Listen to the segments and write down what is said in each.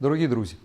Дорогі друзі,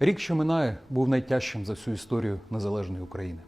рік, що минає, був найтяжчим за всю історію незалежної України.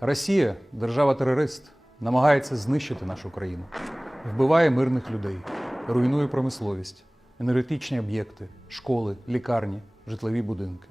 Росія, держава-терорист, намагається знищити нашу країну, вбиває мирних людей, руйнує промисловість, енергетичні об'єкти, школи, лікарні, житлові будинки.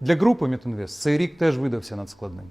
Для групи Мітінвест цей рік теж видався надскладним.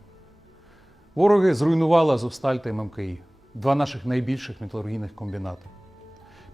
Вороги зруйнували Азовсталь та ММКІ, два наших найбільших металургійних комбінати.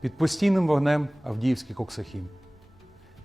Під постійним вогнем Авдіївський Коксахім.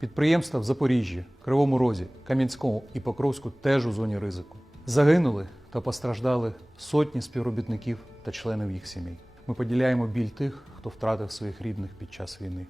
Підприємства в Запоріжжі, Кривому Розі, Кам'янському і Покровську теж у зоні ризику. Загинули та постраждали сотні співробітників та членів їх сімей. Ми поділяємо біль тих, хто втратив своїх рідних під час війни,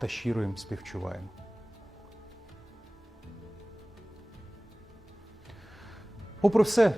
та щиро їм співчуваємо. Попри все,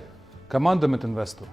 команда Метінвесту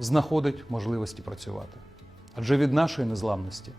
знаходить можливості працювати. Адже від нашої незламності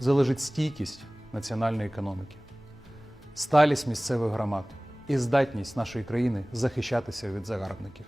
залежить стійкість національної економіки, сталість місцевих громад і здатність нашої країни захищатися від загарбників.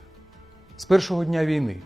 З першого дня війни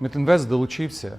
Метінвест долучився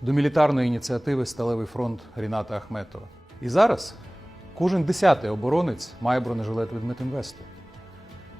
до мілітарної ініціативи Сталевий фронт Ріната Ахметова. І зараз кожен десятий оборонець має бронежилет від Метінвесту.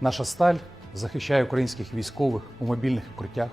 Наша сталь захищає українських військових у мобільних укриттях,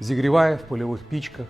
зігріває в польових пічках.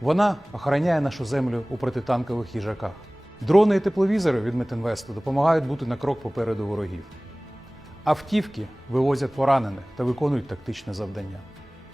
Вона охороняє нашу землю у протитанкових їжаках. Дрони і тепловізори від Метінвесту допомагають бути на крок попереду ворогів. Автівки вивозять поранених та виконують тактичне завдання.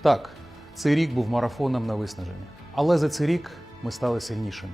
Так, цей рік був марафоном на виснаження, але за цей рік ми стали сильнішими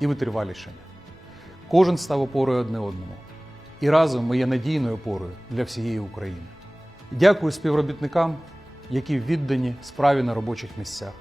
і витривалішими. Кожен став опорою одне одному. І разом ми є надійною опорою для всієї України. Дякую співробітникам, які віддані справі на робочих місцях.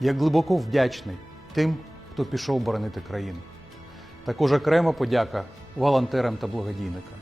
Я глибоко вдячний тим, хто пішов боронити країну. Також окрема подяка волонтерам та благодійникам.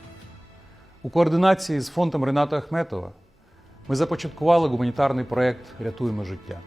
У координації з фондом Рената Ахметова ми започаткували гуманітарний проєкт Рятуємо життя.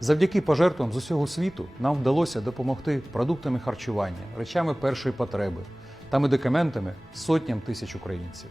Завдяки пожертвам з усього світу нам вдалося допомогти продуктами харчування, речами першої потреби та медикаментами сотням тисяч українців.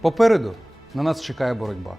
Попереду на нас чекає боротьба.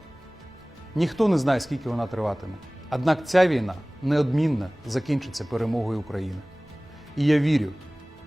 Ніхто не знає, скільки вона триватиме. Однак ця війна неодмінно закінчиться перемогою України. І я вірю,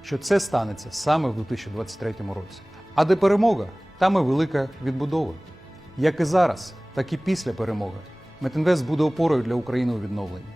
що це станеться саме в 2023 році. А де перемога, там і велика відбудова. Як і зараз, так і після перемоги. Метінвест буде опорою для України у відновленні.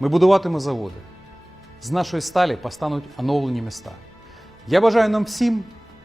Ми будуватимемо заводи. З нашої сталі постануть оновлені міста. Я бажаю нам всім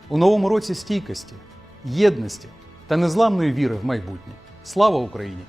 у новому році стійкості, єдності та незламної віри в майбутнє. Слава Україні!